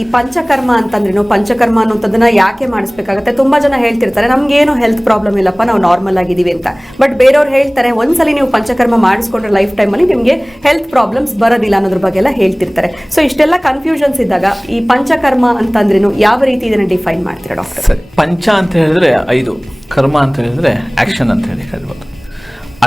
ಈ ಪಂಚಕರ್ಮ ಅಂತಂದ್ರೇನು ಪಂಚಕರ್ಮ ಅನ್ನೋಂಥದ್ದನ್ನ ಯಾಕೆ ಮಾಡಿಸ್ಬೇಕಾಗತ್ತೆ? ತುಂಬಾ ಜನ ಹೇಳ್ತಿರ್ತಾರೆ, ನಮ್ಗೇನು ಹೆಲ್ತ್ ಪ್ರಾಬ್ಲಮ್ ಇಲ್ಲಪ್ಪ, ನಾವು ನಾರ್ಮಲ್ ಆಗಿದ್ದೀವಿ ಅಂತ. ಬಟ್ ಬೇರೆಯವ್ರು ಹೇಳ್ತಾರೆ, ಒಂದ್ಸಲಿ ನೀವು ಪಂಚಕರ್ಮ ಮಾಡಿಸ್ಕೊಂಡ್ರೆ ಲೈಫ್ ಟೈಮಲ್ಲಿ ನಿಮಗೆ ಹೆಲ್ತ್ ಪ್ರಾಬ್ಲಮ್ಸ್ ಬರೋದಿಲ್ಲ ಅನ್ನೋದ್ರ ಬಗ್ಗೆ ಎಲ್ಲ ಹೇಳ್ತಿರ್ತಾರೆ. ಸೊ ಇಷ್ಟೆಲ್ಲ ಕನ್ಫ್ಯೂಷನ್ಸ್ ಇದ್ದಾಗ ಈ ಪಂಚಕರ್ಮ ಅಂತಂದ್ರೇನು ಯಾವ ರೀತಿ ಇದನ್ನ ಡಿಫೈನ್ ಮಾಡ್ತೀರಾ ಡಾಕ್ಟರ್ ಸರಿ, ಪಂಚ ಅಂತ ಹೇಳಿದ್ರೆ ಐದು, ಕರ್ಮ ಅಂತ ಹೇಳಿದ್ರೆ ಆಕ್ಷನ್ ಅಂತ ಹೇಳಿ ಹೇಳ್ಬೋದು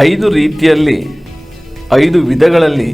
ಐದು ರೀತಿಯಲ್ಲಿ, ಐದು ವಿಧಗಳಲ್ಲಿ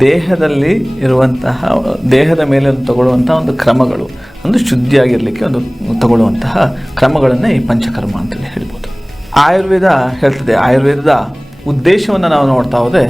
ದೇಹದಲ್ಲಿ ಇರುವಂತಹ, ದೇಹದ ಮೇಲೆ ತಗೊಳ್ಳುವಂತಹ ಒಂದು ಕ್ರಮಗಳು, ಒಂದು ಶುದ್ಧಿಯಾಗಿರಲಿಕ್ಕೆ ಒಂದು ತಗೊಳ್ಳುವಂತಹ ಕ್ರಮಗಳನ್ನು ಈ ಪಂಚಕರ್ಮ ಅಂತೇಳಿ ಹೇಳ್ಬೋದು. ಆಯುರ್ವೇದ ಹೇಳ್ತದೆ, ಆಯುರ್ವೇದದ ಉದ್ದೇಶವನ್ನು ನಾವು ನೋಡ್ತಾ ಹೋದೆ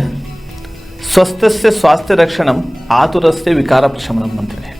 ಸ್ವಸ್ಥಸ್ಯ ಸ್ವಾಸ್ಥ್ಯ ರಕ್ಷಣಂ, ಆತುರಸ್ಯ ವಿಕಾರ ಪ್ರಶಮನಂ ಅಂತೇಳಿ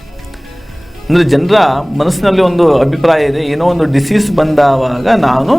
ಅಂದರೆ ಜನರ ಮನಸ್ಸಿನಲ್ಲಿ ಒಂದು ಅಭಿಪ್ರಾಯ ಇದೆ, ಏನೋ ಒಂದು ಡಿಸೀಸ್ ಬಂದಾವಾಗ ನಾನು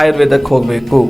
ಆಯುರ್ವೇದಕ್ಕೆ ಹೋಗಬೇಕು,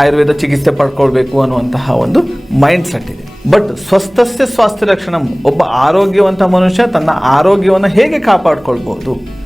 ಆಯುರ್ವೇದ ಚಿಕಿತ್ಸೆ ಪಡ್ಕೊಳ್ಬೇಕು ಅನ್ನುವಂತಹ ಒಂದು ಮೈಂಡ್ ಸೆಟ್ ಇದೆ. ಬಟ್ ಸ್ವಸ್ಥಸ್ಯ ಸ್ವಾಸ್ಥ್ಯ ರಕ್ಷಣಂ ಒಬ್ಬ ಆರೋಗ್ಯವಂತ ಮನುಷ್ಯ ತನ್ನ ಆರೋಗ್ಯವನ್ನು ಹೇಗೆ ಕಾಪಾಡ್ಕೊಳ್ಬೋದು?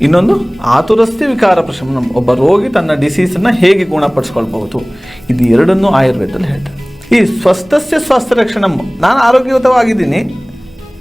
ಇನ್ನೊಂದು ಆತುರಸ್ತಿ ವಿಕಾರ ಪ್ರಶಮನಂ ಒಬ್ಬ ರೋಗಿ ತನ್ನ ಡಿಸೀಸನ್ನು ಹೇಗೆ ಗುಣಪಡಿಸ್ಕೊಳ್ಬಹುದು? ಇದು ಎರಡನ್ನೂ ಆಯುರ್ವೇದದಲ್ಲಿ ಹೇಳ್ತಾರೆ. ಈ ಸ್ವಸ್ಥಸ್ಯ ಸ್ವಾಸ್ಥ್ಯ ರಕ್ಷಣಂ ನಾನು ಆರೋಗ್ಯಯುತವಾಗಿದ್ದೀನಿ,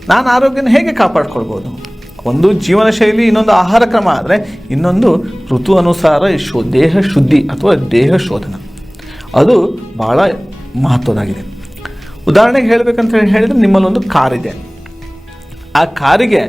ನಾನು ಆರೋಗ್ಯನ ಹೇಗೆ ಕಾಪಾಡ್ಕೊಳ್ಬೋದು? ಒಂದು ಜೀವನ ಶೈಲಿ ಇನ್ನೊಂದು ಆಹಾರ ಕ್ರಮ ಆದರೆ, ಇನ್ನೊಂದು ಋತು ಅನುಸಾರ ಶೋ, ದೇಹ ಶುದ್ಧಿ ಅಥವಾ ದೇಹ ಶೋಧನ. ಅದು ಭಾಳ ಮಹತ್ವದಾಗಿದೆ. ಉದಾಹರಣೆಗೆ ಹೇಳಬೇಕಂತ ಹೇಳಿ ಹೇಳಿದರೆ ನಿಮ್ಮಲ್ಲೊಂದು ಕಾರಿದೆ ಆ ಕಾರಿಗೆ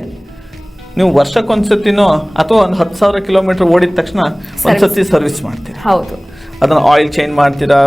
ನೀವು ವರ್ಷಕ್ಕೊಂದ್ಸತಿನೋ ಅಥವಾ ಒಂದು ಹತ್ತು ಸಾವಿರ ಕಿಲೋಮೀಟರ್ ಓಡಿದ ತಕ್ಷಣ ಒಂದ್ಸತಿ ಸರ್ವಿಸ್ ಮಾಡ್ತೀರಾ? ಹೌದು. ಅದನ್ನು ಆಯಿಲ್ ಚೇಂಜ್ ಮಾಡ್ತೀರಾ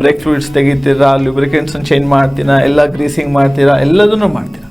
ಬ್ರೇಕ್ ಫ್ಲೂಯಿಡ್ಸ್ ತೆಗಿತೀರಾ ಲುಬ್ರಿಕೆಂಟ್ಸನ್ನು ಚೇಂಜ್ ಮಾಡ್ತೀರಾ ಎಲ್ಲ ಗ್ರೀಸಿಂಗ್ ಮಾಡ್ತೀರಾ ಎಲ್ಲದನ್ನು ಮಾಡ್ತೀರಾ.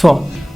ಸೊ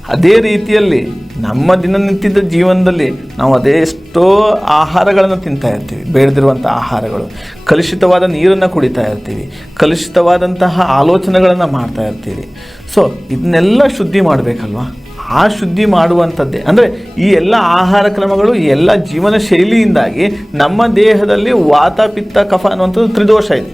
ಅದೇ ರೀತಿಯಲ್ಲಿ ನಮ್ಮ ದಿನನಿತ್ಯದ ಜೀವನದಲ್ಲಿ ನಾವು ಅದೆಷ್ಟೋ ಆಹಾರಗಳನ್ನು ತಿಂತಾ ಇರ್ತೀವಿ. ಬೇಡದಿರುವಂಥ ಆಹಾರಗಳು. ಕಲುಷಿತವಾದ ನೀರನ್ನು ಕುಡಿತಾ ಇರ್ತೀವಿ. ಕಲುಷಿತವಾದಂತಹ ಆಲೋಚನೆಗಳನ್ನು ಮಾಡ್ತಾ ಇರ್ತೀವಿ. ಸೊ ಇದನ್ನೆಲ್ಲ ಶುದ್ಧಿ ಮಾಡಬೇಕಲ್ವಾ? ಆ ಶುದ್ಧಿ ಮಾಡುವಂಥದ್ದೇ. ಅಂದರೆ ಈ ಎಲ್ಲ ಆಹಾರ ಕ್ರಮಗಳು ಈ ಎಲ್ಲ ಜೀವನ ಶೈಲಿಯಿಂದಾಗಿ ನಮ್ಮ ದೇಹದಲ್ಲಿ ವಾತ ಪಿತ್ತ ಕಫ ಅನ್ನುವಂಥದ್ದು ತ್ರಿದೋಷ ಇದೆ.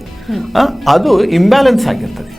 ಅದು ಇಂಬ್ಯಾಲೆನ್ಸ್ ಆಗಿರ್ತದೆ.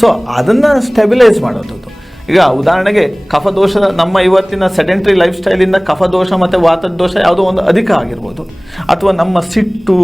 ಸೊ ಅದನ್ನು ಸ್ಟೆಬಿಲೈಸ್ ಮಾಡುವಂಥದ್ದು ಈಗ ಉದಾಹರಣೆಗೆ ಕಫದೋಷ ನಮ್ಮ ಇವತ್ತಿನ ಸೆಡೆಂಟ್ರಿ ಲೈಫ್ ಸ್ಟೈಲಿಂದ ಕಫದೋಷ ಮತ್ತು ವಾತದ ದೋಷ ಯಾವುದೋ ಒಂದು ಅಧಿಕ ಆಗಿರ್ಬೋದು. ಅಥವಾ ನಮ್ಮ ಸಿಟ್ಟು,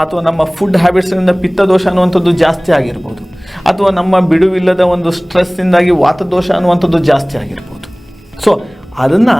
ಅಥವಾ ನಮ್ಮ ಫುಡ್ ಹ್ಯಾಬಿಟ್ಸ್ನಿಂದ ಪಿತ್ತದೋಷ ಅನ್ನುವಂಥದ್ದು ಜಾಸ್ತಿ ಆಗಿರ್ಬೋದು. ಅಥವಾ ನಮ್ಮ ಬಿಡುವಿಲ್ಲದ ಒಂದು ಸ್ಟ್ರೆಸ್ಸಿಂದಾಗಿ ವಾತದೋಷ ಅನ್ನುವಂಥದ್ದು ಜಾಸ್ತಿ ಆಗಿರ್ಬೋದು. ಸೊ ಅದನ್ನು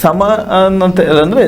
ಸಮ ಅಂತ ಅಂದರೆ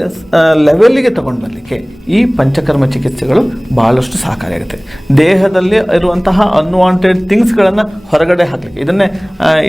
ಲೆವೆಲ್ಲಿಗೆ ತಗೊಂಡು ಬರಲಿಕ್ಕೆ ಈ ಪಂಚಕರ್ಮ ಚಿಕಿತ್ಸೆಗಳು ಬಹಳಷ್ಟು ಸಹಕಾರಿಯಾಗುತ್ತೆ ದೇಹದಲ್ಲಿ ಇರುವಂತಹ ಅನ್ವಾಂಟೆಡ್ ಥಿಂಗ್ಸ್ಗಳನ್ನು ಹೊರಗಡೆ ಹಾಕಲಿಕ್ಕೆ. ಇದನ್ನೇ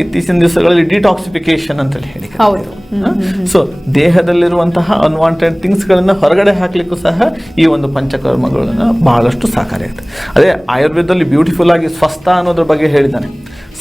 ಇತ್ತೀಚಿನ ದಿವಸಗಳಲ್ಲಿ ಡಿಟಾಕ್ಸಿಫಿಕೇಶನ್ ಅಂತೇಳಿ ಹೇಳಿ. ಸೊ ದೇಹದಲ್ಲಿರುವಂತಹ ಅನ್ವಾಂಟೆಡ್ ಥಿಂಗ್ಸ್ಗಳನ್ನು ಹೊರಗಡೆ ಹಾಕಲಿಕ್ಕೂ ಸಹ ಈ ಒಂದು ಪಂಚಕರ್ಮಗಳನ್ನು ಬಹಳಷ್ಟು ಸಹಕಾರಿಯಾಗುತ್ತೆ ಅದೇ ಆಯುರ್ವೇದದಲ್ಲಿ ಬ್ಯೂಟಿಫುಲ್ ಆಗಿ ಸ್ವಸ್ಥ ಅನ್ನೋದ್ರ ಬಗ್ಗೆ ಹೇಳಿದ್ದಾನೆ.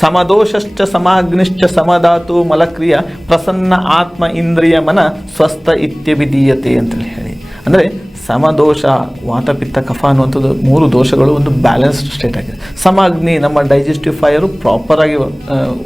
ಸಮದೋಷಶ್ಚ ಸಮಾಗ್ನಿಶ್ಚ ಸಮಧಾತು ಮಲಕ್ರಿಯ ಪ್ರಸನ್ನ ಆತ್ಮ ಇಂದ್ರಿಯ ಮನ ಸ್ವಸ್ಥ ಇತ್ಯಭಿಧೀಯತೆ ಅಂತೇಳಿ ಹೇಳಿ. ಅಂದರೆ ಸಮದೋಷ, ವಾತಪಿತ್ತ, ಕಫ ಅನ್ನುವಂಥದ್ದು ಮೂರು ದೋಷಗಳು ಒಂದು ಬ್ಯಾಲೆನ್ಸ್ಡ್ ಸ್ಟೇಟ್ ಆಗಿದೆ. ಸಮಾಗ್ನಿ ನಮ್ಮ ಡೈಜೆಸ್ಟಿವ್ ಫೈರು ಪ್ರಾಪರಾಗಿ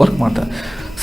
ವರ್ಕ್ ಮಾಡ್ತಾರೆ.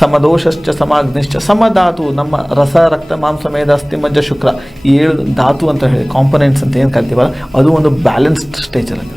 ಸಮದೋಷಶ್ಚ ಸಮಾಗ್ನಿಶ್ಚ ಸಮಧಾತು ನಮ್ಮ ರಸ, ರಕ್ತ, ಮಾಂಸ, ಮೇಧ, ಅಸ್ಥಿ, ಮಜ್ಜ, ಶುಕ್ರ, ಏಳು ಧಾತು ಅಂತ ಹೇಳಿ ಕಾಂಪೊನೆಂಟ್ಸ್ ಅಂತ ಏನು ಕರಿತೀವಲ್ಲ, ಅದು ಒಂದು ಬ್ಯಾಲೆನ್ಸ್ಡ್ ಸ್ಟೇಜಲ್ಲಿ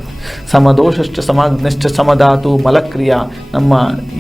ಸಮದೋಷಶ್ಚ ಸಮಾಗ್ನಿಶ್ಚ ಸಮಧಾತು ಮಲಕ್ರಿಯ. ನಮ್ಮ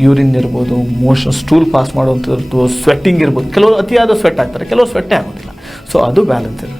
ಯೂರಿನ್ ಇರ್ಬೋದು, ಮೋಷನ್ ಸ್ಟೂಲ್ ಪಾಸ್ ಮಾಡುವಂಥದ್ದು ಸ್ವೆಟ್ಟಿಂಗ್ ಇರ್ಬೋದು. ಕೆಲವರು ಅತಿಯಾದ ಸ್ವೆಟ್ ಆಗ್ತಾರೆ ಕೆಲವರು ಸ್ವೆಟ್ಟೇ ಆಗೋದಿಲ್ಲ. ಸೊ ಅದು ಬ್ಯಾಲೆನ್ಸ್ ಇದೆ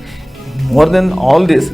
ಮೋರ್ ದೆನ್ ಆಲ್ ದಿಸ್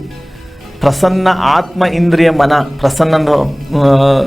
ಪ್ರಸನ್ನ ಆತ್ಮ ಇಂದ್ರಿಯ ಮನ ಪ್ರಸನ್ನ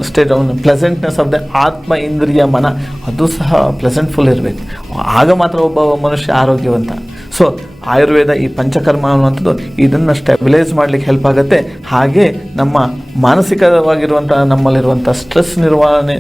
ಸ್ಟೇಟ್ ಪ್ಲೆಸೆಂಟ್ನೆಸ್ ಆಫ್ ದ ಆತ್ಮ ಇಂದ್ರಿಯ ಮನ, ಅದು ಸಹ ಪ್ಲೆಸೆಂಟ್ಫುಲ್ ಇರಬೇಕು. ಆಗ ಮಾತ್ರ ಒಬ್ಬ ಮನುಷ್ಯ ಆರೋಗ್ಯವಂತ. ಸೊ ಆಯುರ್ವೇದ ಈ ಪಂಚಕರ್ಮ ಅನ್ನುವಂಥದ್ದು ಇದನ್ನು ಸ್ಟೆಬಿಲೈಸ್ ಮಾಡಲಿಕ್ಕೆ ಹೆಲ್ಪ್ ಆಗುತ್ತೆ. ಹಾಗೆ ನಮ್ಮ ಮಾನಸಿಕವಾಗಿರುವಂಥ ನಮ್ಮಲ್ಲಿರುವಂಥ ಸ್ಟ್ರೆಸ್ ನಿರ್ವಹಣೆ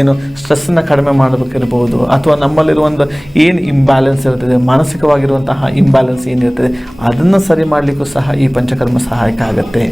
ಏನು ಸ್ಟ್ರೆಸ್ಸನ್ನು ಕಡಿಮೆ ಮಾಡಬೇಕಿರ್ಬೋದು, ಅಥವಾ ನಮ್ಮಲ್ಲಿರುವಂಥ ಏನು ಇಂಬ್ಯಾಲೆನ್ಸ್ ಇರ್ತದೆ, ಮಾನಸಿಕವಾಗಿರುವಂತಹ ಇಂಬ್ಯಾಲೆನ್ಸ್ ಏನಿರ್ತದೆ, ಅದನ್ನು ಸರಿ ಮಾಡಲಿಕ್ಕೂ ಸಹ ಈ ಪಂಚಕರ್ಮ ಸಹಾಯಕ ಆಗುತ್ತೆ.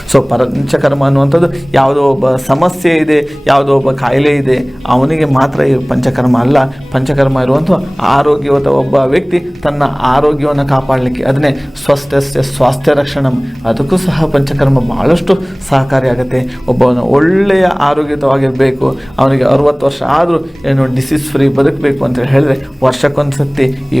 ಸೊ ಪಂಚಕರ್ಮ ಅನ್ನುವಂಥದ್ದು ಯಾವುದೋ ಒಬ್ಬ ಸಮಸ್ಯೆ ಇದೆ, ಯಾವುದೋ ಒಬ್ಬ ಕಾಯಿಲೆ ಇದೆ, ಅವನಿಗೆ ಮಾತ್ರ ಈ ಪಂಚಕರ್ಮ ಅಲ್ಲ. ಪಂಚಕರ್ಮ ಇರುವಂಥ ಆರೋಗ್ಯವಂತ ಒಬ್ಬ ವ್ಯಕ್ತಿ ತನ್ನ ಆರೋಗ್ಯವನ್ನು ಕಾಪಾಡಲಿಕ್ಕೆ. ಅದನ್ನೇ ಸ್ವಸ್ಥಸ್ಯ ಸ್ವಾಸ್ಥ್ಯ ರಕ್ಷಣೆ. ಅದಕ್ಕೂ ಸಹ ಪಂಚಕರ್ಮ ಬಹಳಷ್ಟು ಸಹಕಾರಿಯಾಗುತ್ತೆ ಒಬ್ಬವನು ಒಳ್ಳೆಯ ಆರೋಗ್ಯತವಾಗಿರಬೇಕು ಅವನಿಗೆ ಅರುವತ್ತು ವರ್ಷ ಆದರೂ ಏನು ಡಿಸೀಸ್ ಫ್ರೀ ಬದುಕಬೇಕು ಅಂತ ಹೇಳಿದ್ರೆ ವರ್ಷಕ್ಕೊಂದು ಸತಿ ಈ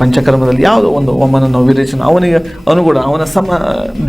ಪಂಚಕರ್ಮದಲ್ಲಿ ಯಾವುದೋ ಒಂದು ಒಮ್ಮನ ವಿರೇಚನ ಅವನಿಗೆ ಅನುಗುಣ, ಅವನ ಸಮ,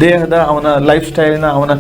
ದೇಹದ, ಅವನ ಲೈಫ್ ಸ್ಟೈಲಿನ ಅವನ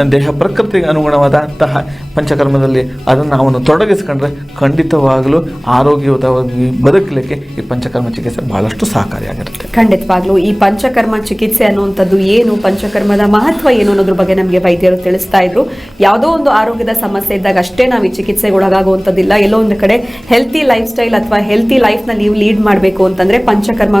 ದೇಹ ಪ್ರಕೃತಿಗೆ ಅನುಗುಣವಾದಂತಹ ಪಂಚಕರ್ಮದಲ್ಲಿ ಅದನ್ನು ಅವನು ತೊಡಗಿಸ್ಕೊಂಡ್ರೆ ಖಂಡಿತವಾಗಲೂ ಆರೋಗ್ಯಯುತವಾಗಿ ಬದುಕಲಿಕ್ಕೆ ಈ ಪಂಚಕರ್ಮ ಚಿಕಿತ್ಸೆ ಬಹಳಷ್ಟು ಸಹಕಾರಿಯಾಗಿರುತ್ತೆ. ಖಂಡಿತವಾಗ್ಲೂ. ಇದ್ರು ಈ ಪಂಚಕರ್ಮ ಚಿಕಿತ್ಸೆ ಅನ್ನುವಂಥದ್ದು ಏನು, ಪಂಚಕರ್ಮದ ಮಹತ್ವ ಏನು ಅನ್ನೋದ್ರ ಬಗ್ಗೆ ನಮಗೆ ವೈದ್ಯರು ತಿಳಿಸ್ತಾ ಇದ್ರು. ಯಾವುದೋ ಒಂದು ಆರೋಗ್ಯದ ಸಮಸ್ಯೆ ಇದ್ದಾಗ ಅಷ್ಟೇ ನಾವು ಈ ಚಿಕಿತ್ಸೆಗೆ ಒಳಗಾಗುವಂಥದ್ದಿಲ್ಲ. ಎಲ್ಲೋ ಒಂದು ಕಡೆ ಹೆಲ್ತಿ ಲೈಫ್ ಸ್ಟೈಲ್ ಅಥವಾ ಹೆಲ್ತಿ ಲೈಫ್ನ ನೀವು ಲೀಡ್ ಮಾಡಬೇಕು ಅಂತಂದ್ರೆ ಪಂಚಕರ್ಮ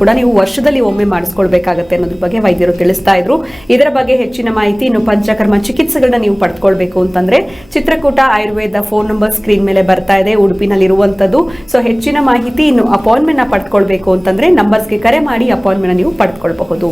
ಕೂಡ ನೀವು ವರ್ಷದಲ್ಲಿ ಒಮ್ಮೆ ಮಾಡಿಸ್ಕೊಳ್ಬೇಕಾಗತ್ತೆ ಅನ್ನೋದ್ರ ಬಗ್ಗೆ ವೈದ್ಯರು ತಿಳಿಸ್ತಾ ಇದ್ರು. ಇದರ ಬಗ್ಗೆ ಹೆಚ್ಚಿನ ಮಾಹಿತಿ ಇನ್ನು ಪಂಚಕರ್ಮ ಚಿಕಿತ್ಸೆಗಳನ್ನ ನೀವು ಪಡ್ಕೊಳ್ಬೇಕು ಅಂತಂದ್ರೆ Chitrakoota Ayurveda phone number screen ಮೇಲೆ ಬರ್ತಾ ಇದೆ ಉಡುಪಿನಲ್ಲಿ ಇರುವಂತದ್ದು ಸೊ ಹೆಚ್ಚಿನ ಮಾಹಿತಿ ಇನ್ನು ಅಪಾಯಿಂಟ್ಮೆಂಟ್ನ ಪಡ್ಕೊಳ್ಬೇಕು ಅಂತಂದ್ರೆ ನಂಬರ್ಸ್ಗೆ ಕರೆ ಮಾಡಿ ಅಪಾಯಿಂಟ್ಮೆಂಟ್ ನೀವು ಪಡ್ಕೊಳ್ಬಹುದು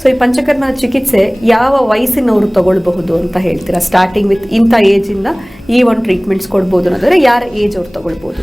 ಸೊ ಈ ಪಂಚಕರ್ಮದ ಚಿಕಿತ್ಸೆ ಯಾವ ವಯಸ್ಸಿನವರು ತಗೊಳ್ಬಹುದು ಅಂತ ಹೇಳ್ತೀರಾ? ಸ್ಟಾರ್ಟಿಂಗ್ ವಿತ್ ಇಂಥ ಏಜ್ ಇಂದ ಈ ಒಂದು ಟ್ರೀಟ್ಮೆಂಟ್ಸ್ ಕೊಡ್ಬೋದು ಅನ್ನೋದ್ರೆ ಯಾರ ಏಜ್ ಅವ್ರು ತಗೊಳ್ಬೋದು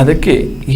ಅದಕ್ಕೆ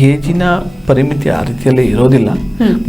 ಏಜಿನ ಪರಿಮಿತಿ ಆ ರೀತಿಯಲ್ಲಿ ಇರೋದಿಲ್ಲ.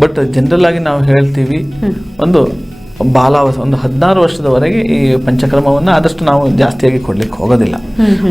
ಬಟ್ ಜನರಲ್ ಆಗಿ ನಾವು ಹೇಳ್ತೀವಿ ಒಂದು ಬಾಲಾವಸ ಒಂದು ಹದಿನಾರು ವರ್ಷದವರೆಗೆ ಈ ಪಂಚಕ್ರಮವನ್ನು ಆದಷ್ಟು ನಾವು ಜಾಸ್ತಿಯಾಗಿ ಕೊಡ್ಲಿಕ್ಕೆ ಹೋಗೋದಿಲ್ಲ.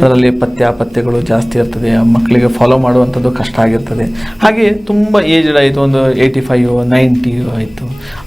ಅದರಲ್ಲಿ ಪಥ್ಯ ಪಥ್ಯಗಳು ಜಾಸ್ತಿ ಇರ್ತದೆ ಮಕ್ಕಳಿಗೆ ಫಾಲೋ ಮಾಡುವಂಥದ್ದು ಕಷ್ಟ ಆಗಿರ್ತದೆ. ಹಾಗೆ ತುಂಬ ಏಜ್ಡ್ ಆಯಿತು ಒಂದು ಏಯ್ಟಿ ಫೈವ್ ನೈಂಟಿ ಆಯಿತು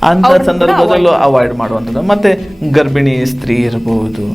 ಅಂತ ಅವ್ರನ್ನ ಸಂದರ್ಭದಲ್ಲೂ ಅವಾಯ್ಡ್ ಮಾಡುವಂಥದ್ದು. ಮತ್ತೆ ಗರ್ಭಿಣಿ ಸ್ತ್ರೀ ಇರಬಹುದು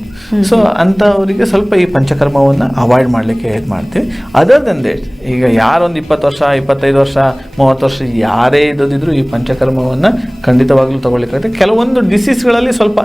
ಸೊ ಅಂಥವರಿಗೆ ಸ್ವಲ್ಪ ಈ ಪಂಚಕರ್ಮವನ್ನು ಅವಾಯ್ಡ್ ಮಾಡಲಿಕ್ಕೆ ಇದು ಮಾಡ್ತೀವಿ. ಅದರ್ ದನ್ ದೇಟ್ ಈಗ ಯಾರೊಂದು ಇಪ್ಪತ್ತು ವರ್ಷ, ಇಪ್ಪತ್ತೈದು ವರ್ಷ, ಮೂವತ್ತು ವರ್ಷ ಯಾರೇ ಇದ್ದಿದ್ರು ಈ ಪಂಚಕರ್ಮವನ್ನು ಖಂಡಿತವಾಗ್ಲೂ ತಗೊಳ್ಳಿಕ್ಕಾಗುತ್ತೆ. ಕೆಲವೊಂದು ಡಿಸೀಸ್ಗಳಲ್ಲಿ ಸ್ವಲ್ಪ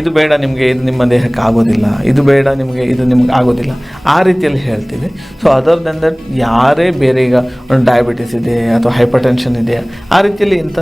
ಇದು ಬೇಡ ನಿಮಗೆ, ಇದು ನಿಮ್ಮ ದೇಹಕ್ಕೆ ಆಗೋದಿಲ್ಲ, ಇದು ಬೇಡ ನಿಮಗೆ, ಇದು ನಿಮ್ಗೆ ಆಗೋದಿಲ್ಲ. ಆ ರೀತಿಯಲ್ಲಿ ಹೇಳ್ತೀವಿ. ಸೊ ಅದರ್ ದನ್ ದಟ್ ಯಾರೇ ಬೇರೆ ಈಗ ಒಂದು ಡಯಾಬಿಟಿಸ್ ಇದೆ ಅಥವಾ ಹೈಪರ್ ಟೆನ್ಷನ್ ಇದೆ, ಆ ರೀತಿಯಲ್ಲಿ ಇಂಥ,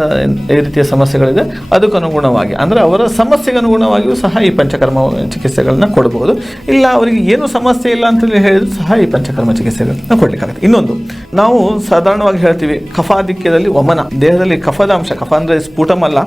ಈ ರೀತಿಯ ಸಮಸ್ಯೆಗಳಿದೆ, ಅದಕ್ಕೆ ಅನುಗುಣವಾಗಿ. ಅಂದರೆ ಅವರ ಸಮಸ್ಯೆಗೆ ಅನುಗುಣವಾಗಿಯೂ ಸಹ ಈ ಪಂಚಕರ್ಮ ಚಿಕಿತ್ಸೆಗಳನ್ನ ಕೊಡಬಹುದು ಇಲ್ಲ, ಅವರಿಗೆ ಏನು ಸಮಸ್ಯೆ ಇಲ್ಲ ಅಂತ ಹೇಳಿದ್ರು ಸಹ ಈ ಪಂಚಕರ್ಮ ಚಿಕಿತ್ಸೆಗಳನ್ನ ಕೊಡ್ಲಿಕ್ಕಾಗುತ್ತೆ. ಇನ್ನೊಂದು, ನಾವು ಸಾಧಾರಣವಾಗಿ ಹೇಳ್ತೀವಿ ಕಫಾಧಿಕ್ಯದಲ್ಲಿ ವಮನ. ದೇಹದಲ್ಲಿ ಕಫದ ಅಂಶ ಕಫ ಅಂದರೆ ಸ್ಫುಟಮಲ್ಲ,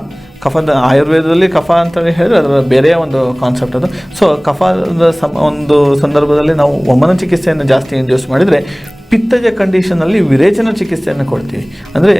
ಕಫದ ಆಯುರ್ವೇದದಲ್ಲಿ ಕಫ ಅಂತ ಹೇಳಿದ್ರೆ ಅದರ ಬೇರೆಯ ಒಂದು ಕಾನ್ಸೆಪ್ಟ್ ಅದು. ಸೊ ಕಫದ ಸಮ ಒಂದು ಸಂದರ್ಭದಲ್ಲಿ ನಾವು ವಮನ ಚಿಕಿತ್ಸೆಯನ್ನು ಜಾಸ್ತಿ ಇಂಡ್ಯೂಸ್ ಮಾಡಿದರೆ ಪಿತ್ತಜ ಕಂಡೀಷನಲ್ಲಿ ವಿರೇಚನ ಚಿಕಿತ್ಸೆಯನ್ನು ಕೊಡ್ತೀವಿ. ಅಂದರೆ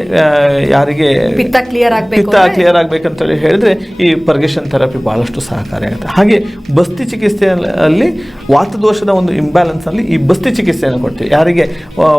ಯಾರಿಗೆ ಪಿತ್ತ ಕ್ಲಿಯರ್ ಆಗಬೇಕು ಪಿತ್ತ ಕ್ಲಿಯರ್ ಆಗ್ಬೇಕಂತೇಳಿ ಹೇಳಿದ್ರೆ ಈ ಪರ್ಗೇಷನ್ ಥೆರಪಿ ಬಹಳಷ್ಟು ಸಹಕಾರಿಯಾಗುತ್ತೆ ಹಾಗೆ ಬಸ್ತಿ ಚಿಕಿತ್ಸೆಯಲ್ಲಿ ವಾತದೋಷದ ಒಂದು ಇಂಬ್ಯಾಲೆನ್ಸ್ ಅಲ್ಲಿ ಈ ಬಸ್ತಿ ಚಿಕಿತ್ಸೆಯನ್ನು ಕೊಡ್ತೀವಿ. ಯಾರಿಗೆ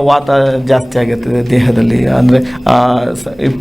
ವಾತ ಜಾಸ್ತಿ ಆಗಿರ್ತದೆ ದೇಹದಲ್ಲಿ ಅಂದರೆ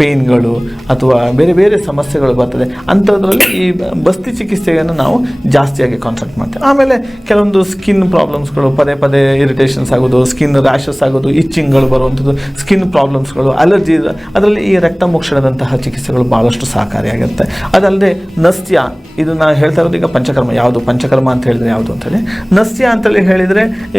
ಪೇನ್ಗಳು ಅಥವಾ ಬೇರೆ ಬೇರೆ ಸಮಸ್ಯೆಗಳು ಬರ್ತದೆ ಅಂಥದ್ರಲ್ಲಿ ಈ ಬಸ್ತಿ ಚಿಕಿತ್ಸೆಯನ್ನು ನಾವು ಜಾಸ್ತಿಯಾಗಿ ಕಾನ್ಸಂಟ್ರೇಟ್ ಮಾಡ್ತೀವಿ. ಆಮೇಲೆ ಕೆಲವೊಂದು ಸ್ಕಿನ್ ಪ್ರಾಬ್ಲಮ್ಸ್ಗಳು ಪದೇ ಪದೇ ಇರಿಟೇಷನ್ಸ್ ಆಗೋದು ಸ್ಕಿನ್ ರ್ಯಾಷಸ್ ಆಗೋದು ಇಚ್ಚಿಂಗ್ಗಳು ಬರುವಂಥದ್ದು ಸ್ಕಿನ್ ಪ್ರಾಬ್ಲಮ್ಸ್ಗಳು ಅಲರ್ಜಿ ಅದರಲ್ಲಿ ಈ ರಕ್ತ ಮುಕ್ಷಣದಂತಹ ಚಿಕಿತ್ಸೆಗಳು ಭಾಳಷ್ಟು ಸಹಕಾರಿಯಾಗಿರುತ್ತೆ ಅದಲ್ಲದೆ ನಸ್ಯ ಇದನ್ನ ಹೇಳ್ತಾ ಇರೋದು ಈಗ ಪಂಚಕರ್ಮ, ಯಾವುದು ಪಂಚಕರ್ಮ ಅಂತ ಹೇಳಿದ್ರೆ ಯಾವುದು ಅಂತೇಳಿ ನಸ್ಯ ಅಂತೇಳಿ ಹೇಳಿದರೆ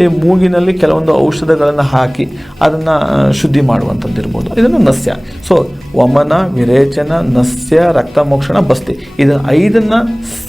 ಈ ಮೂಗಿನಲ್ಲಿ ಕೆಲವೊಂದು ಔಷಧಗಳನ್ನು ಹಾಕಿ ಅದನ್ನು ಶುದ್ಧಿ ಮಾಡುವಂಥದ್ದು ಇರ್ಬೋದು. ಇದನ್ನು ನಸ್ಯ. ಸೊ ವಮನ, ವಿರೇಚನ, ನಸ್ಯ, ರಕ್ತ ಮೋಕ್ಷಣ, ಬಸ್ತಿ. ಇದು ಐದನ್ನು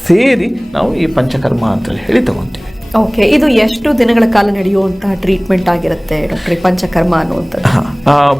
ಸೇರಿ ನಾವು ಈ ಪಂಚಕರ್ಮ ಅಂತೇಳಿ ಹೇಳಿ ತಗೊತೀವಿ. ಓಕೆ ಇದು ಎಷ್ಟು ದಿನಗಳ ಕಾಲ ನಡೆಯುವಂತಹ ಟ್ರೀಟ್ಮೆಂಟ್ ಆಗಿರುತ್ತೆ ಡಾಕ್ಟರ್ ಪಂಚಕರ್ಮ ಅನ್ನುವಂಥದ್ದು?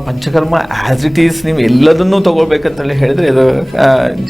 ಪಂಚಕರ್ಮ ಆಸ್ ಇಟ್ ಈಸ್ ನೀವು ಎಲ್ಲದನ್ನೂ ತಗೊಳ್ಬೇಕಂತೇಳಿ ಹೇಳಿದ್ರೆ ಇದು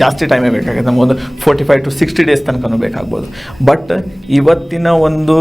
ಜಾಸ್ತಿ ಟೈಮೇ ಬೇಕಾಗುತ್ತೆ. ಒಂದು forty five to sixty days ತನಕನೂ ಬೇಕಾಗ್ಬೋದು. ಬಟ್ ಇವತ್ತಿನ ಒಂದು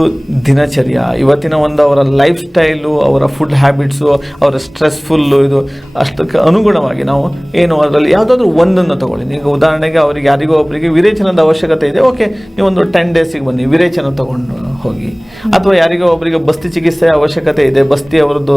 ದಿನಚರ್ಯ, ಇವತ್ತಿನ ಒಂದು ಅವರ ಲೈಫ್ ಸ್ಟೈಲು ಅವರ ಫುಡ್ ಹ್ಯಾಬಿಟ್ಸು ಅವರ ಸ್ಟ್ರೆಸ್ಫುಲ್ಲು ಇದು, ಅಷ್ಟಕ್ಕೆ ಅನುಗುಣವಾಗಿ ನಾವು ಏನು ಅದರಲ್ಲಿ ಯಾವುದಾದ್ರೂ ಒಂದನ್ನು ತಗೊಳ್ಳಿ. ನೀವು ಉದಾಹರಣೆಗೆ ಅವರಿಗೆ ಯಾರಿಗೋ ಒಬ್ಬರಿಗೆ ವಿರೇಚನದ ಅವಶ್ಯಕತೆ ಇದೆ ಓಕೆ ನೀವು ಒಂದು ಟೆನ್ ಡೇಸಿಗೆ ಬನ್ನಿ, ವಿರೇಚನ ತಗೊಂಡು. ಹೋಗಿ. ಅಥವಾ ಯಾರಿಗೋ ಒಬ್ಬರಿಗೆ ಬಸ್ತಿ ಚಿಕಿತ್ಸೆ ಅವಶ್ಯಕತೆ ಇದೆ, ಬಸ್ತಿ ಅವರದ್ದು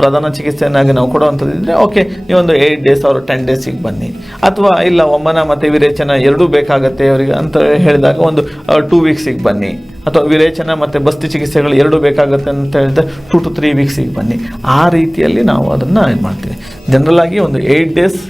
ಪ್ರಧಾನ ಚಿಕಿತ್ಸೆಯನ್ನಾಗಿ ನಾವು ಕೊಡುವಂಥದ್ದು ಇದ್ರೆ, ಓಕೆ, ನೀವೊಂದು ಏಯ್ಟ್ ಡೇಸ್ ಅವರು ಟೆನ್ ಡೇಸಿಗೆ ಬನ್ನಿ. ಅಥವಾ ಇಲ್ಲ, ಒಮ್ಮನ ಮತ್ತು ವಿರೇಚನ ಎರಡೂ ಬೇಕಾಗತ್ತೆ ಅವರಿಗೆ ಅಂತ ಹೇಳಿದಾಗ ಒಂದು ಟೂ ವೀಕ್ಸಿಗೆ ಬನ್ನಿ. ಅಥವಾ ವಿರೇಚನ ಮತ್ತು ಬಸ್ತಿ ಚಿಕಿತ್ಸೆಗಳು ಎರಡೂ ಬೇಕಾಗುತ್ತೆ ಅಂತ ಹೇಳಿದ್ರೆ ಟೂ ಟು ತ್ರೀ ವೀಕ್ಸಿಗೆ ಬನ್ನಿ. ಆ ರೀತಿಯಲ್ಲಿ ನಾವು ಅದನ್ನು ಇದು ಮಾಡ್ತೀವಿ. ಜನರಲ್ ಆಗಿ ಒಂದು eight days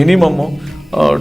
minimum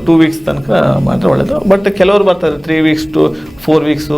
two weeks ತನಕ ಮಾತ್ರ ಒಳ್ಳೆಯದು ಬಟ್ ಕೆಲವರು ಬರ್ತಾರೆ three weeks to four weeks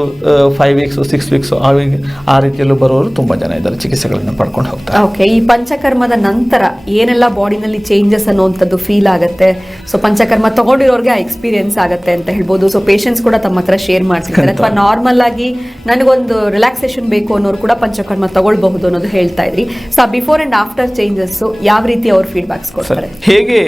five weeks six weeks ಆ ವೀಕ್ ಆ ರೀತಿಯಲ್ಲೂ ಬರೋರು ತುಂಬ ಜನ ಇದ್ದಾರೆ ಚಿಕಿತ್ಸೆಗಳನ್ನು ಪಡ್ಕೊಂಡು ಹೋಗ್ತಾರೆ ಓಕೆ ಈ ಪಂಚಕರ್ಮದ ನಂತರ ಏನೆಲ್ಲ ಬಾಡಿನಲ್ಲಿ ಚೇಂಜಸ್ ಅನ್ನುವಂಥದ್ದು ಫೀಲ್ ಆಗುತ್ತೆ? ಸೊ ಪಂಚಕರ್ಮ ತಗೊಂಡಿರೋರ್ಗೆ ಆ ಎಕ್ಸ್ಪೀರಿಯನ್ಸ್ ಆಗುತ್ತೆ ಅಂತ ಹೇಳ್ಬೋದು. ಸೊ ಪೇಷಂಟ್ಸ್ ಕೂಡ ತಮ್ಮ ಹತ್ರ ಶೇರ್ ಮಾಡ್ತಿದ್ದಾರೆ ಅಥವಾ ನಾರ್ಮಲ್ ಆಗಿ ನನಗೊಂದು ರಿಲ್ಯಾಕ್ಸೇಷನ್ ಬೇಕು ಅನ್ನೋರು ಕೂಡ ಪಂಚಕರ್ಮ ತಗೊಳ್ಬಹುದು ಅನ್ನೋದು ಹೇಳ್ತಾ ಇದ್ರಿ. So before and after changes ಯಾವ ರೀತಿ ಅವ್ರು ಫೀಡ್ಬ್ಯಾಕ್ಸ್ ಕೊಡ್ತಾರೆ? ಹೇಗೆ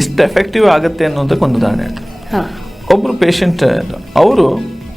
ಇಷ್ಟು ಎಫೆಕ್ಟಿವ್ ಆಗುತ್ತೆ ಅನ್ನೋದಕ್ಕೆ ಒಂದು ಉದಾಹರಣೆ ಹೇಳ್ತಾರೆ ಒಬ್ಬರು ಪೇಷಂಟ್ ಅವರು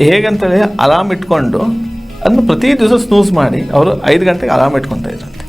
ಹೇಗಂತೇಳಿ ಅಲಾರ್ಮ್ ಇಟ್ಕೊಂಡು ಅದನ್ನು ಪ್ರತಿ ದಿವಸ ಸ್ನೂಸ್ ಮಾಡಿ ಅವರು ಐದು ಗಂಟೆಗೆ ಅಲಾರ್ಮ್ ಇಟ್ಕೊತಾ ಇದ್ರಂತೆ.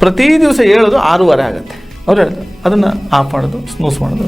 ಪ್ರತಿ ದಿವಸ ಹೇಳೋದು ಆರೂವರೆ ಆಗುತ್ತೆ. ಅವ್ರು ಹೇಳಿದ್ರು ಅದನ್ನು ಆಫ್ ಮಾಡೋದು ಸ್ನೂಸ್ ಮಾಡೋದು.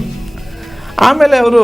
ಆಮೇಲೆ ಅವರು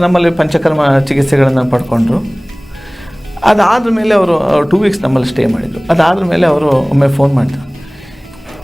ನಮ್ಮಲ್ಲಿ ಪಂಚಕರ್ಮ ಚಿಕಿತ್ಸೆಗಳನ್ನು ಪಡ್ಕೊಂಡ್ರು. ಅದಾದ ಮೇಲೆ ಅವರು ಟೂ ವೀಕ್ಸ್ ನಮ್ಮಲ್ಲಿ ಸ್ಟೇ ಮಾಡಿದರು. ಅದಾದ ಮೇಲೆ ಅವರು ಒಮ್ಮೆ ಫೋನ್ ಮಾಡಿದ್ರು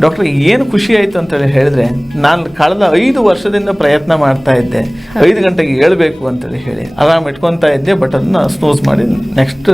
ಡಾಕ್ಟರ್ ಏನು ಖುಷಿ ಆಯಿತು ಅಂತೇಳಿ ಹೇಳಿದ್ರೆ ನಾನು ಕಳೆದ ಐದು ವರ್ಷದಿಂದ ಪ್ರಯತ್ನ ಮಾಡ್ತಾ ಇದ್ದೆ. ಐದು ಗಂಟೆಗೆ ಏಳಬೇಕು ಅಂತೇಳಿ ಹೇಳಿ ಆರಾಮ್ ಇಟ್ಕೊತಾ ಇದ್ದೆ ಬಟ್ ಅದನ್ನ ಸ್ನೂಸ್ ಮಾಡಿ ನೆಕ್ಸ್ಟ್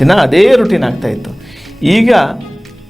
ದಿನ ಅದೇ ರುಟೀನ್ ಆಗ್ತಾ ಇತ್ತು. ಈಗ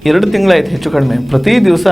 ಎರಡು ತಿಂಗಳಾಯ್ತು ಹೆಚ್ಚು ಕಡಿಮೆ. ಪ್ರತಿ ದಿವಸ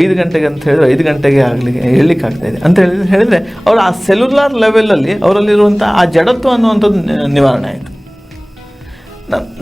ಐದು ಗಂಟೆಗೆ ಅಂತ ಹೇಳಿದ್ರೆ ಐದು ಗಂಟೆಗೆ ಆಗಲಿ ಹೇಳಲಿಕ್ಕೆ ಆಗ್ತಾ ಇದೆ. ಅಂತ ಹೇಳಿದ್ರೆ ಹೇಳಿದರೆ ಅವರು ಆ ಸೆಲ್ಯುಲಾರ್ ಲೆವೆಲಲ್ಲಿ ಅವರಲ್ಲಿರುವಂಥ ಆ ಜಡತ್ವ ಅನ್ನುವಂಥದ್ದು ನಿವಾರಣೆ ಆಯಿತು.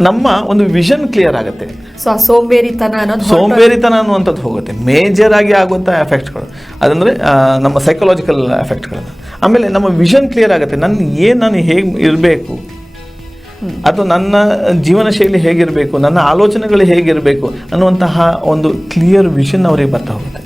ನಮ್ಮ ಒಂದು ವಿಷನ್ ಕ್ಲಿಯರ್ ಆಗುತ್ತೆ. ಸೊ ಆ ಸೋಂಬೇರಿತನ ಅನ್ನೋದು. ಸೋಂಬೇರಿತನ ಅನ್ನುವಂಥದ್ದು ಹೋಗುತ್ತೆ. ಮೇಜರ್ ಆಗಿ ಆಗುವಂಥ ಎಫೆಕ್ಟ್ಗಳು ಅದಂದರೆ ನಮ್ಮ ಸೈಕಲಾಜಿಕಲ್ ಎಫೆಕ್ಟ್ಗಳನ್ನು ಆಮೇಲೆ ನಮ್ಮ ವಿಷನ್ ಕ್ಲಿಯರ್ ಆಗುತ್ತೆ. ನನ್ನ ಏನು ನಾನು ಹೇಗೆ ಇರಬೇಕು? ಅಥವಾ ನನ್ನ ಜೀವನ ಶೈಲಿ ಹೇಗಿರಬೇಕು? ನನ್ನ ಆಲೋಚನೆಗಳು ಹೇಗಿರಬೇಕು? ಅನ್ನುವಂತಹ ಒಂದು ಕ್ಲಿಯರ್ ವಿಷನ್ ಅವರಿಗೆ ಬರ್ತಾ ಹೋಗುತ್ತೆ.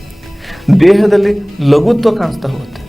ದೇಹದಲ್ಲಿ ಲಘುತ್ವ ಕಾಣಿಸ್ತಾ ಹೋಗುತ್ತೆ.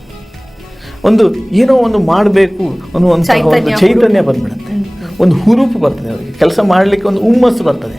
ಒಂದು ಏನೋ ಒಂದು ಮಾಡಬೇಕು ಅನ್ನುವಂತಹ ಒಂದು ಚೈತನ್ಯ ಬಂದ್ಬಿಡುತ್ತೆ. ಒಂದು ಹುರುಪು ಬರ್ತದೆ ಅವರಿಗೆ. ಕೆಲಸ ಮಾಡಲಿಕ್ಕೆ ಒಂದು ಹುಮ್ಮಸ್ಸು ಬರ್ತದೆ.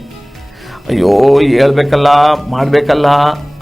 ಅಯ್ಯೋ ಹೇಳ್ಬೇಕಲ್ಲ ಮಾಡಬೇಕಲ್ಲ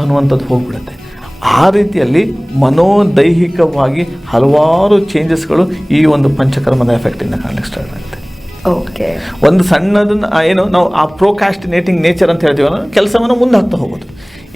ಅನ್ನುವಂಥದ್ದು ಹೋಗ್ಬಿಡುತ್ತೆ. ಆ ರೀತಿಯಲ್ಲಿ ಮನೋದೈಹಿಕವಾಗಿ ಹಲವಾರು ಚೇಂಜಸ್ಗಳು ಈ ಒಂದು ಪಂಚಕರ್ಮದ ಎಫೆಕ್ಟಿಂದ ಕಾಣಲಿಕ್ಕೆ ಸ್ಟಾರ್ಟ್ ಆಗುತ್ತೆ. ಓಕೆ ಒಂದು ಸಣ್ಣದನ್ನ ಏನು ನಾವು ಆ ಪ್ರೋಕಾಸ್ಟಿನೇಟಿಂಗ್ ನೇಚರ್ ಅಂತ ಹೇಳ್ತೀವಲ್ಲ ಕೆಲಸವನ್ನು ಮುಂದೆ ಹಾಕ್ತಾ ಹೋಗೋದು.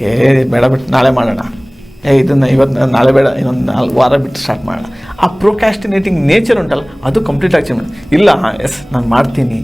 ಏ ಬೇಡ ಬಿಟ್ಟು ನಾಳೆ ಮಾಡೋಣ. ಏ, ಇದನ್ನು ಇವತ್ತು ನಾಳೆ ಬೇಡ, ಇನ್ನೊಂದು ನಾಲ್ಕು ವಾರ ಬಿಟ್ಟು ಸ್ಟಾರ್ಟ್ ಮಾಡೋಣ. ಆ ಪ್ರೊಕ್ಯಾಸ್ಟಿನೇಟಿಂಗ್ ನೇಚರ್ ಉಂಟಲ್ಲ, ಅದು ಕಂಪ್ಲೀಟ್ ಆಗಿ ಚೇಂಜ್ ಇಲ್ಲ ಎಸ್, ನಾನು ಮಾಡ್ತೀನಿ.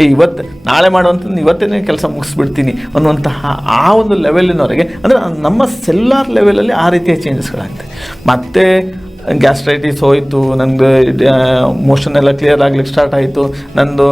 ಏ, ಇವತ್ತು ನಾಳೆ ಮಾಡುವಂಥದ್ದು ಇವತ್ತೇ ಕೆಲಸ ಮುಗಿಸ್ಬಿಡ್ತೀನಿ ಅನ್ನುವಂತಹ ಆ ಒಂದು ಲೆವೆಲಿನವರೆಗೆ ಅಂದರೆ ನಮ್ಮ ಸೆಲ್ಲಾರ್ ಲೆವೆಲಲ್ಲಿ ಆ ರೀತಿಯ ಚೇಂಜಸ್ಗಳಾಗುತ್ತೆ ಮತ್ತು ಗ್ಯಾಸ್ಟ್ರೈಟಿಸ್ ಹೋಯಿತು ನಂದು ಮೋಷನ್ ಎಲ್ಲ ಕ್ಲಿಯರ್ ಆಗ್ಲಿಕ್ಕೆ ಸ್ಟಾರ್ಟ್ ಆಯಿತು. ನಂದು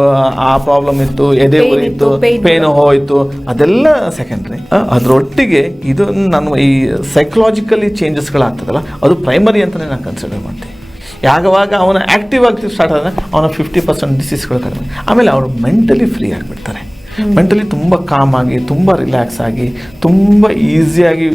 ಆ ಪ್ರಾಬ್ಲಮ್ ಇತ್ತು ಎದೆ ಇತ್ತು ಪೇನು ಹೋಯಿತು. ಅದೆಲ್ಲ ಸೆಕೆಂಡ್ರಿ ಅದರೊಟ್ಟಿಗೆ ಇದು ನಾನು ಈ ಸೈಕಲಾಜಿಕಲಿ ಚೇಂಜಸ್ಗಳಾಗ್ತದಲ್ಲ ಅದು ಪ್ರೈಮರಿ ಅಂತಲೇ ನಾನು ಕನ್ಸಿಡರ್ ಮಾಡ್ತೀನಿ ಯಾವಾಗ ಅವನ ಆ್ಯಕ್ಟಿವ್ ಆಗ್ತಿ ಸ್ಟಾರ್ಟ್ ಆದರೆ ಅವನ ಫಿಫ್ಟಿ ಪರ್ಸೆಂಟ್ ಡಿಸೀಸ್ಗಳು ಕಡಿಮೆ. ಆಮೇಲೆ ಅವರು ಮೆಂಟಲಿ ಫ್ರೀ ಆಗಿಬಿಡ್ತಾರೆ. ಮೆಂಟಲಿ ತುಂಬ ಕಾಮ್ ಆಗಿ, ತುಂಬ ರಿಲ್ಯಾಕ್ಸ್ ಆಗಿ, ತುಂಬ ಈಸಿಯಾಗಿ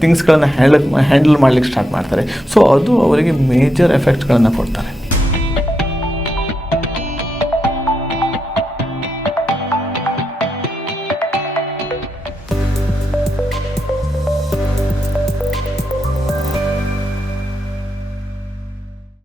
ಥಿಂಗ್ಸ್ಗಳನ್ನ ಹ್ಯಾಂಡಲ್ ಹ್ಯಾಂಡಲ್ ಮಾಡ್ಲಿಕ್ಕೆ ಸ್ಟಾರ್ಟ್ ಮಾಡ್ತಾರೆ. ಸೊ ಅದು ಅವರಿಗೆ ಮೇಜರ್ ಎಫೆಕ್ಟ್ಗಳನ್ನು ಕೊಡ್ತಾರೆ.